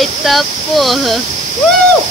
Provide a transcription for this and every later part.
Eita porra! Uh!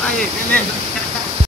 Aí, beleza.